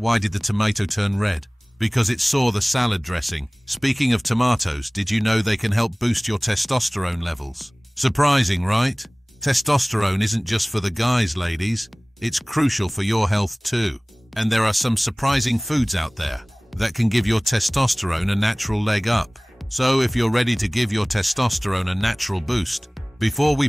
Why did the tomato turn red? Because it saw the salad dressing. Speaking of tomatoes, did you know they can help boost your testosterone levels? Surprising, right? Testosterone isn't just for the guys, ladies. It's crucial for your health too. And there are some surprising foods out there that can give your testosterone a natural leg up. So if you're ready to give your testosterone a natural boost, before we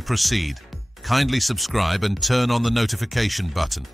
proceed, kindly subscribe and turn on the notification button.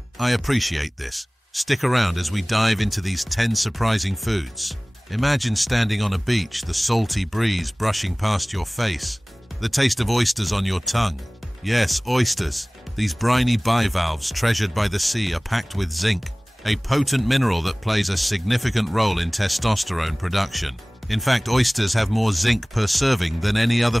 I appreciate this. Stick around as we dive into these 10 surprising foods. Imagine standing on a beach, the salty breeze brushing past your face, the taste of oysters on your tongue. Yes, oysters. These briny bivalves treasured by the sea are packed with zinc, a potent mineral that plays a significant role in testosterone production. In fact, oysters have more zinc per serving than any other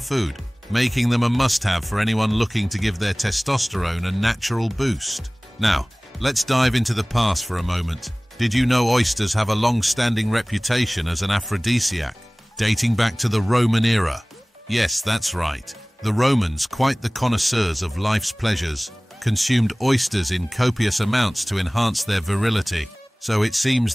food, making them a must-have for anyone looking to give their testosterone a natural boost. Now, let's dive into the past for a moment. Did you know oysters have a long-standing reputation as an aphrodisiac, dating back to the Roman era? Yes, that's right. The Romans, quite the connoisseurs of life's pleasures, consumed oysters in copious amounts to enhance their virility. So it seems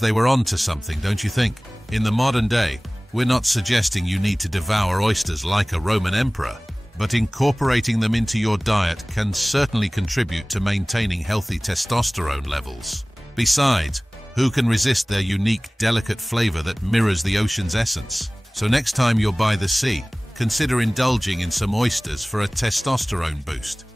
they were onto something, don't you think? In the modern day, we're not suggesting you need to devour oysters like a Roman emperor, but incorporating them into your diet can certainly contribute to maintaining healthy testosterone levels. Besides, who can resist their unique, delicate flavor that mirrors the ocean's essence? So next time you're by the sea, consider indulging in some oysters for a testosterone boost.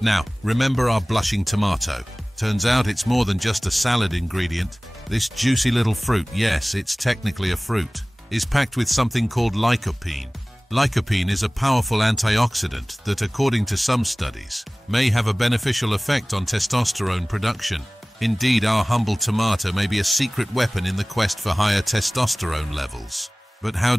Now, remember our blushing tomato. Turns out it's more than just a salad ingredient. This juicy little fruit, yes, it's technically a fruit, is packed with something called lycopene. Lycopene is a powerful antioxidant that, according to some studies, may have a beneficial effect on testosterone production. Indeed, our humble tomato may be a secret weapon in the quest for higher testosterone levels. But how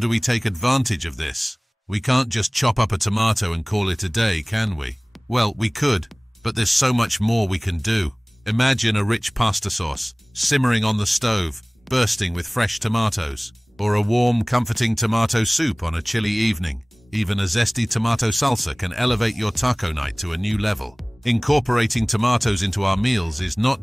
do we take advantage of this? We can't just chop up a tomato and call it a day, can we? Well, we could, but there's so much more we can do. Imagine a rich pasta sauce, simmering on the stove, bursting with fresh tomatoes or a warm, comforting tomato soup on a chilly evening. Even a zesty tomato salsa can elevate your taco night to a new level. Incorporating tomatoes into our meals is not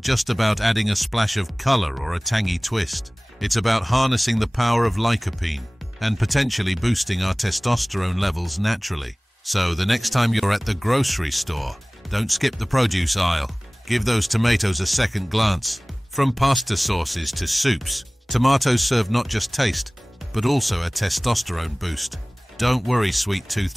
just about adding a splash of color or a tangy twist. It's about harnessing the power of lycopene and potentially boosting our testosterone levels naturally. So the next time you're at the grocery store, don't skip the produce aisle. Give those tomatoes a second glance. From pasta sauces to soups, Tomatoes serve not just taste, but also a testosterone boost. Don't worry, sweet-toothed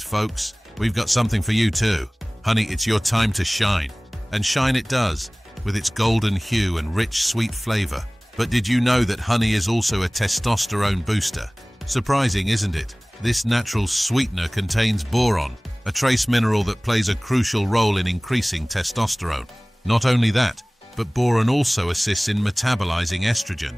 folks. We've got something for you too. Honey, it's your time to shine. And shine it does, with its golden hue and rich, sweet flavor. But did you know that honey is also a testosterone booster? Surprising, isn't it? This natural sweetener contains boron, a trace mineral that plays a crucial role in increasing testosterone. Not only that, but boron also assists in metabolizing estrogen,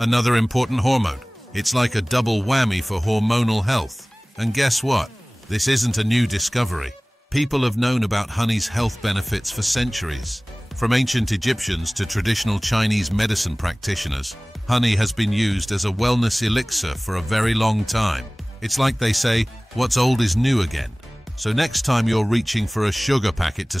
another important hormone. It's like a double whammy for hormonal health. And guess what? This isn't a new discovery. People have known about honey's health benefits for centuries. From ancient Egyptians to traditional Chinese medicine practitioners, honey has been used as a wellness elixir for a very long time. It's like they say, what's old is new again. So next time you're reaching for a sugar packet to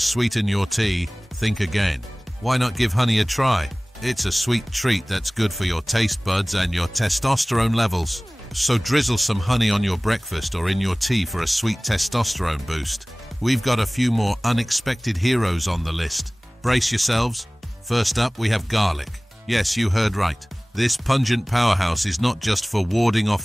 sweeten your tea, think again. Why not give honey a try? It's a sweet treat that's good for your taste buds and your testosterone levels. So drizzle some honey on your breakfast or in your tea for a sweet testosterone boost. We've got a few more unexpected heroes on the list. Brace yourselves. First up, we have garlic. Yes, you heard right. This pungent powerhouse is not just for warding off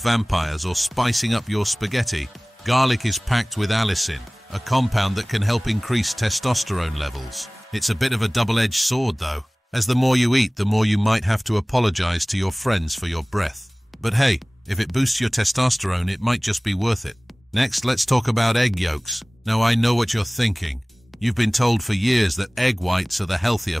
vampires or spicing up your spaghetti. Garlic is packed with allicin, a compound that can help increase testosterone levels. It's a bit of a double-edged sword, though as the more you eat, the more you might have to apologize to your friends for your breath. But hey, if it boosts your testosterone, it might just be worth it. Next, let's talk about egg yolks. Now, I know what you're thinking. You've been told for years that egg whites are the healthier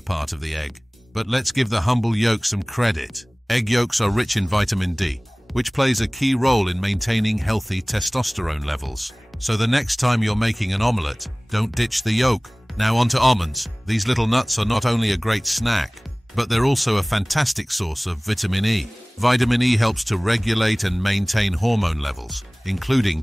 part of the egg. But let's give the humble yolk some credit. Egg yolks are rich in vitamin D, which plays a key role in maintaining healthy testosterone levels. So the next time you're making an omelette, don't ditch the yolk. Now on to almonds. These little nuts are not only a great snack, but they're also a fantastic source of vitamin E. Vitamin E helps to regulate and maintain hormone levels, including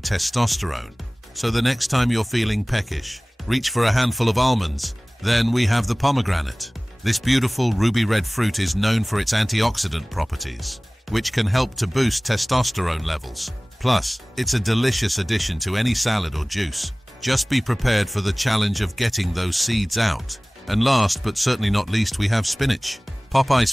testosterone. So the next time you're feeling peckish, reach for a handful of almonds. Then we have the pomegranate. This beautiful ruby red fruit is known for its antioxidant properties, which can help to boost testosterone levels. Plus, it's a delicious addition to any salad or juice. Just be prepared for the challenge of getting those seeds out. And last but certainly not least, we have spinach. Popeye's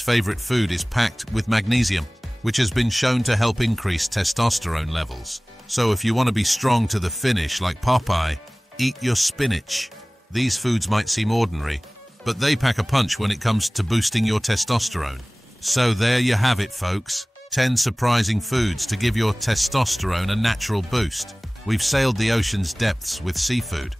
favorite food is packed with magnesium, which has been shown to help increase testosterone levels. So if you want to be strong to the finish like Popeye, eat your spinach. These foods might seem ordinary, but they pack a punch when it comes to boosting your testosterone. So there you have it, folks. 10 surprising foods to give your testosterone a natural boost. We've sailed the ocean's depths with seafood,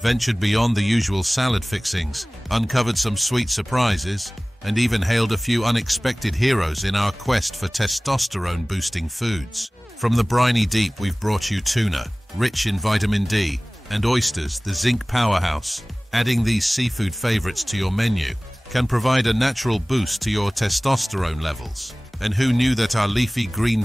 ventured beyond the usual salad fixings, uncovered some sweet surprises, and even hailed a few unexpected heroes in our quest for testosterone-boosting foods. From the briny deep, we've brought you tuna, rich in vitamin D, and oysters, the zinc powerhouse. Adding these seafood favorites to your menu can provide a natural boost to your testosterone levels. And who knew that our leafy green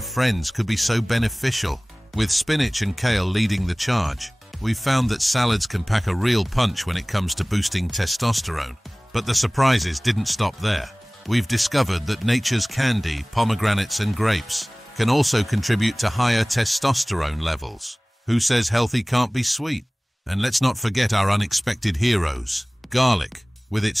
friends could be so beneficial? With spinach and kale leading the charge, we've found that salads can pack a real punch when it comes to boosting testosterone. But the surprises didn't stop there. We've discovered that nature's candy, pomegranates and grapes can also contribute to higher testosterone levels. Who says healthy can't be sweet? And let's not forget our unexpected heroes. Garlic, with its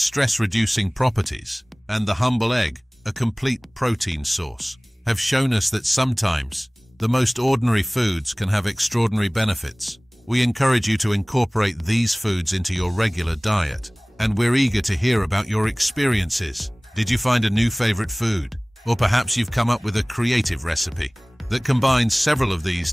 stress-reducing properties, and the humble egg, a complete protein source, have shown us that sometimes the most ordinary foods can have extraordinary benefits. We encourage you to incorporate these foods into your regular diet and we're eager to hear about your experiences. Did you find a new favorite food? Or perhaps you've come up with a creative recipe that combines several of these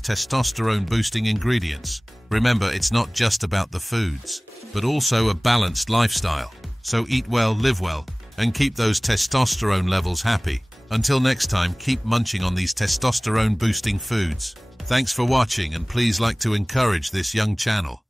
testosterone-boosting ingredients. Remember, it's not just about the foods, but also a balanced lifestyle. So eat well, live well, and keep those testosterone levels happy. Until next time, keep munching on these testosterone-boosting foods. Thanks for watching and please like to encourage this young channel.